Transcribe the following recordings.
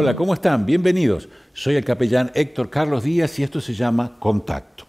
Hola, ¿cómo están? Bienvenidos. Soy el capellán Héctor Carlos Díaz y esto se llama Contacto.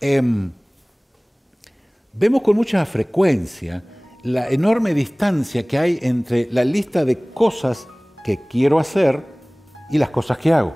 Em, vemos con mucha frecuencia la enorme distancia que hay entre la lista de cosas que quiero hacer y las cosas que hago.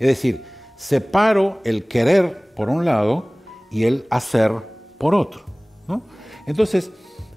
Es decir, separo el querer por un lado y el hacer por otro. Entonces,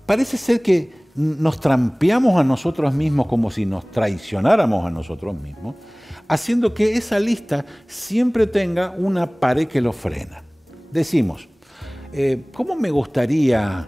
parece ser que nos trampeamos a nosotros mismos como si nos traicionáramos a nosotros mismos, haciendo que esa lista siempre tenga una pared que lo frena. Decimos, eh, ¿cómo me gustaría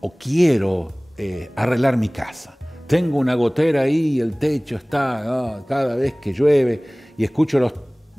o quiero eh, arreglar mi casa? Tengo una gotera ahí, el techo está ah, cada vez que llueve y escucho los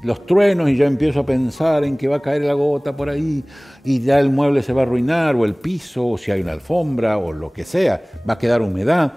los truenos y ya empiezo a pensar en que va a caer la gota por ahí y ya el mueble se va a arruinar o el piso o si hay una alfombra o lo que sea, va a quedar humedad.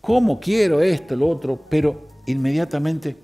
¿Cómo quiero esto, lo otro? Pero inmediatamente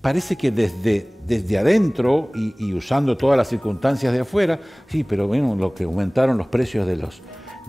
parece que desde, desde adentro y, usando todas las circunstancias de afuera, sí, pero bueno, lo que aumentaron los precios de los,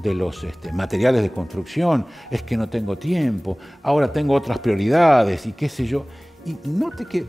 de los este, materiales de construcción, es que no tengo tiempo, ahora tengo otras prioridades y qué sé yo. Y note que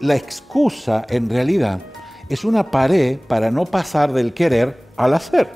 la excusa en realidad es una pared para no pasar del querer al hacer.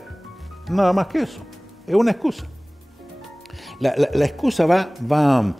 Nada más que eso. Es una excusa. La, excusa va, va,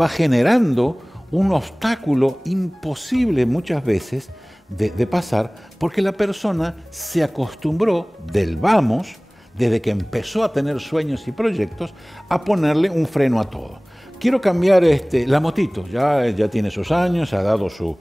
va, generando un obstáculo imposible muchas veces de, de pasar porque la persona se acostumbró del vamos, desde que empezó a tener sueños y proyectos, a ponerle un freno a todo quiero cambiar este, la motito, ya, ya tiene sus años, ha dado su,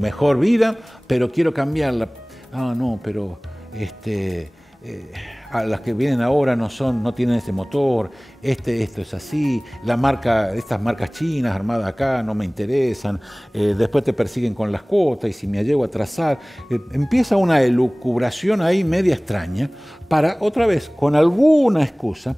mejor vida, pero quiero cambiarla. Ah, no, pero este, eh, a las que vienen ahora no son, no tienen ese motor, este, esto es así, la marca, estas marcas chinas armadas acá no me interesan, eh, después te persiguen con las cuotas y si me llego a trazar, eh, empieza una elucubración ahí media extraña para otra vez, con alguna excusa,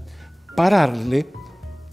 pararle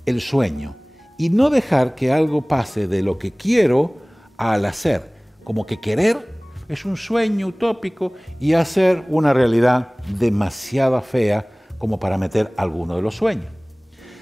el sueño y no dejar que algo pase de lo que quiero al hacer. Como que querer es un sueño utópico y hacer una realidad demasiado fea como para meter alguno de los sueños.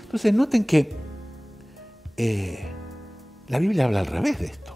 Entonces noten que eh, la Biblia habla al revés de esto.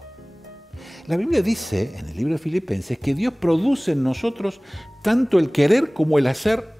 La Biblia dice en el libro de Filipenses que Dios produce en nosotros tanto el querer como el hacer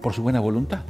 por su buena voluntad.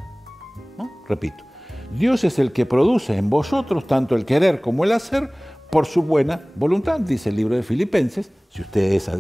Repito, Dios es el que produce en vosotros tanto el querer como el hacer por su buena voluntad, dice el libro de Filipenses, si usted es,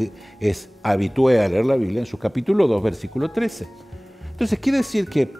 es a leer la Biblia en su capítulo 2, versículo 13. Entonces quiere decir que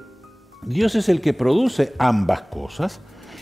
Dios es el que produce ambas cosas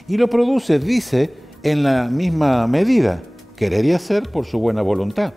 y lo produce, dice, en la misma medida, querer y hacer por su buena voluntad.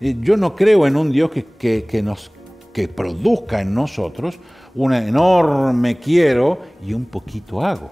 Yo no creo en un Dios que, nos, que produzca en nosotros una enorme quiero y un poquito hago.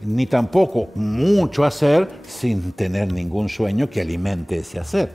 Ni tampoco mucho hacer sin tener ningún sueño que alimente ese hacer.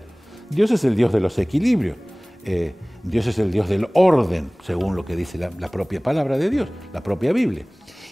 Dios es el Dios de los equilibrios. Eh, Dios es el Dios del orden, según lo que dice la, la, propia palabra de Dios, la propia Biblia.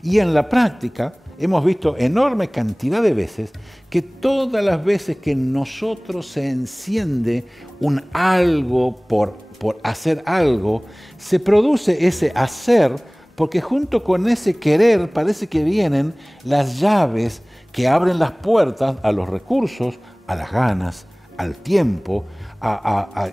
Y en la práctica hemos visto enorme cantidad de veces que todas las veces que nosotros se enciende un algo por por hacer algo, se produce ese hacer porque junto con ese querer parece que vienen las llaves que abren las puertas a los recursos, a las ganas, al tiempo, a,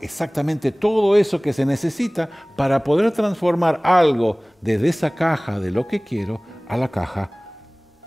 exactamente todo eso que se necesita para poder transformar algo desde esa caja de lo que quiero a la caja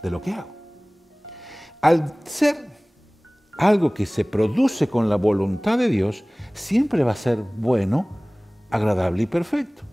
de lo que hago. Al ser algo que se produce con la voluntad de Dios, siempre va a ser bueno, agradable y perfecto.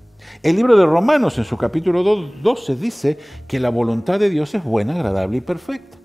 El libro de Romanos en su capítulo 12 dice que la voluntad de Dios es buena, agradable y perfecta.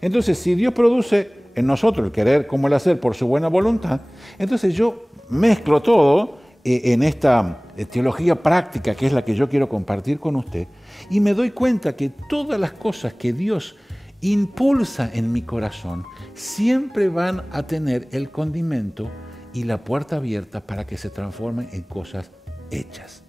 Entonces, si Dios produce en nosotros el querer como el hacer por su buena voluntad, entonces yo mezclo todo eh, en esta eh, teología práctica que es la que yo quiero compartir con usted y me doy cuenta que todas las cosas que Dios impulsa en mi corazón, siempre van a tener el condimento y la puerta abierta para que se transformen en cosas hechas.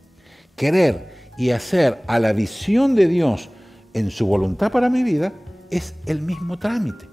Querer y hacer a la visión de Dios en su voluntad para mi vida es el mismo trámite.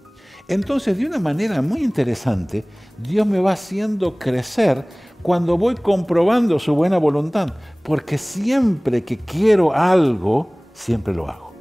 Entonces, de una manera muy interesante, Dios me va haciendo crecer cuando voy comprobando su buena voluntad, porque siempre que quiero algo, siempre lo hago.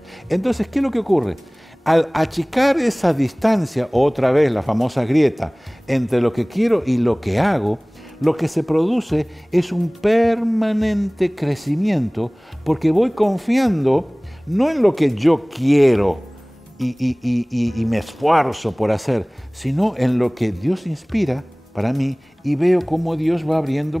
Entonces, ¿qué es lo que ocurre? Al achicar esa distancia, otra vez la famosa grieta, entre lo que quiero y lo que hago, lo que se produce es un permanente crecimiento porque voy confiando no en lo que yo quiero y, me esfuerzo por hacer, sino en lo que Dios inspira para mí y veo cómo Dios va abriendo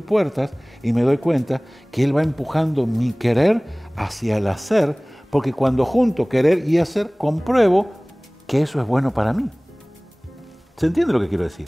puertas y me doy cuenta que Él va empujando mi querer hacia el hacer, porque cuando junto querer y hacer, compruebo que eso es bueno para mí. ¿Se entiende lo que quiero decir?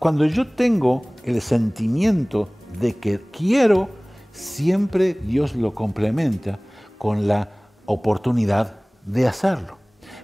Cuando yo tengo el sentimiento de que quiero, siempre Dios lo complementa con la oportunidad de hacerlo.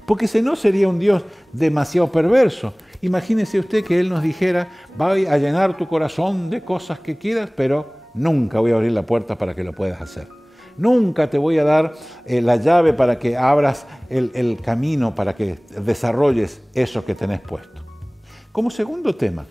Porque si no sería un Dios demasiado perverso. Imagínese usted que Él nos dijera, voy a llenar tu corazón de cosas que quieras, pero nunca voy a abrir la puerta para que lo puedas hacer. Nunca te voy a dar eh, la llave para que abras el, el camino, para que desarrolles eso que tenés puesto. Como segundo tema,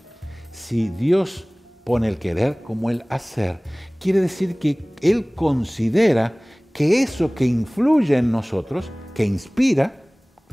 si Dios pone el querer como el hacer, quiere decir que Él considera que eso que influye en nosotros, que inspira,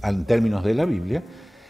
en términos de la Biblia,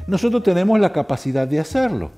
nosotros tenemos la capacidad de hacerlo.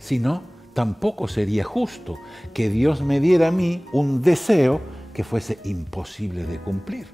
Si no, tampoco sería justo que Dios me diera a mí un deseo que fuese imposible de cumplir.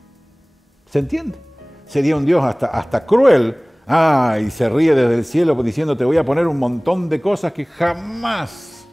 ¿Se entiende? Sería un Dios hasta, hasta cruel. Ah, y se ríe desde el cielo diciendo te voy a poner un montón de cosas que jamás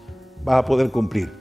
vas a poder cumplir.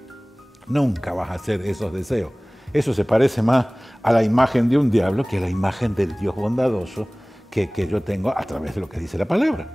Nunca vas a hacer esos deseos. Eso se parece más a la imagen de un diablo que a la imagen del Dios bondadoso que, que yo tengo a través de lo que dice la palabra.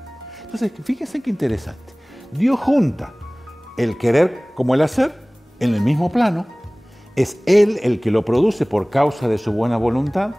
Entonces, fíjense qué interesante. Dios junta el querer como el hacer en el mismo plano. Es Él el que lo produce por causa de su buena voluntad.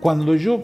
Cuando yo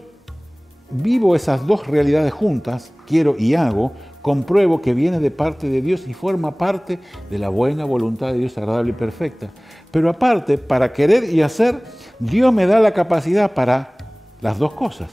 vivo esas dos realidades juntas, quiero y hago, compruebo que viene de parte de Dios y forma parte de la buena voluntad de Dios agradable y perfecta. Pero aparte, para querer y hacer, Dios me da la capacidad para las dos cosas.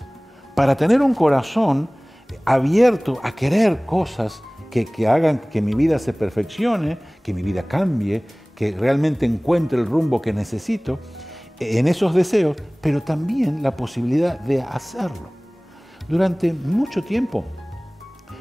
Para tener un corazón abierto a querer cosas que, que hagan que mi vida se perfeccione, que mi vida cambie, que realmente encuentre el rumbo que necesito en esos deseos, pero también la posibilidad de hacerlo. Durante mucho tiempo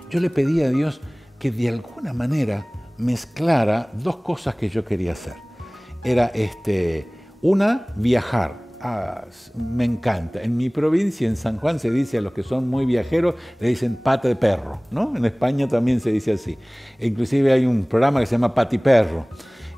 yo le pedí a Dios que de alguna manera mezclara dos cosas que yo quería hacer. Era este, una, viajar. Ah, me encanta. En mi provincia, en San Juan, se dice a los que son muy viajeros, le dicen pata de perro, ¿no? En España también se dice así. inclusive hay un programa que se llama Pati Perro.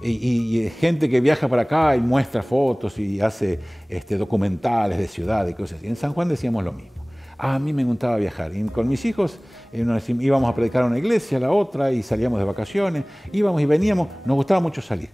Y, gente que viaja para acá y muestra fotos y hace este, documentales de ciudad y cosas así. En San Juan decíamos lo mismo. a mí me gustaba viajar. Con mis hijos eh, íbamos a predicar a una iglesia, a la otra, y salíamos de vacaciones, íbamos y veníamos, nos gustaba mucho salir.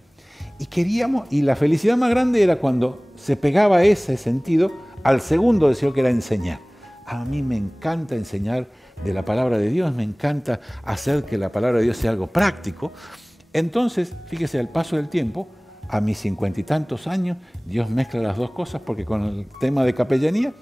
Y queríamos, y la felicidad más grande era cuando se pegaba ese sentido al segundo deseo que era enseñar. A mí me encanta enseñar de la palabra de Dios, me encanta hacer que la palabra de Dios sea algo práctico. Entonces, fíjese, al paso del tiempo, a mis cincuenta y tantos años, Dios mezcla las dos cosas porque con el tema de capellanía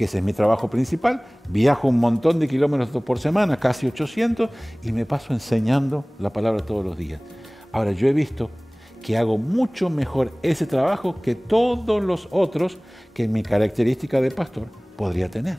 que ese es mi trabajo principal, viajo un montón de kilómetros por semana, casi 800, y me paso enseñando la palabra todos los días. Ahora, yo he visto que hago mucho mejor ese trabajo que todos los otros que mi característica de pastor podría tener.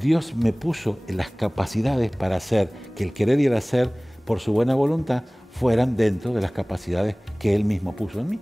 Dios me puso las capacidades para hacer que el querer y el hacer por su buena voluntad fueran dentro de las capacidades que Él mismo puso en mí.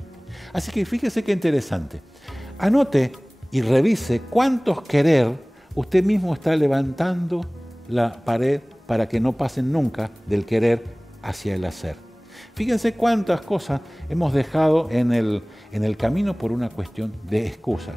Así que fíjese qué interesante. Anote y revise cuántos querer usted mismo está levantando la pared para que no pasen nunca del querer hacia el hacer. Fíjense cuántas cosas hemos dejado en el, en el camino por una cuestión de excusas.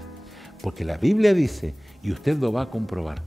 Porque la Biblia dice, y usted lo va a comprobar,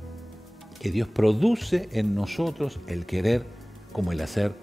que Dios produce en nosotros el querer como el hacer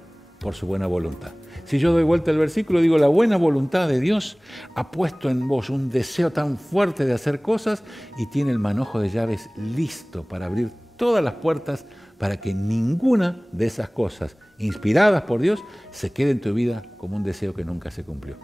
por su buena voluntad. Si yo doy vuelta al versículo, digo, la buena voluntad de Dios ha puesto en vos un deseo tan fuerte de hacer cosas y tiene el manojo de llaves listo para abrir todas las puertas para que ninguna de esas cosas inspiradas por Dios se quede en tu vida como un deseo que nunca se cumplió.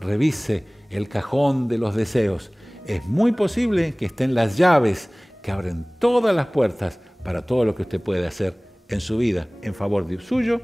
Revise el cajón de los deseos. Es muy posible que estén las llaves que abren todas las puertas para todo lo que usted puede hacer en su vida en favor de suyo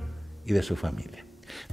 y de su familia.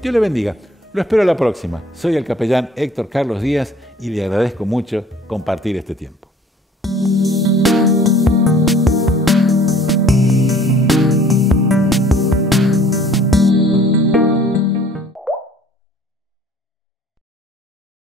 Dios le bendiga. Lo espero la próxima. Soy el capellán Héctor Carlos Díaz y le agradezco mucho compartir este tiempo.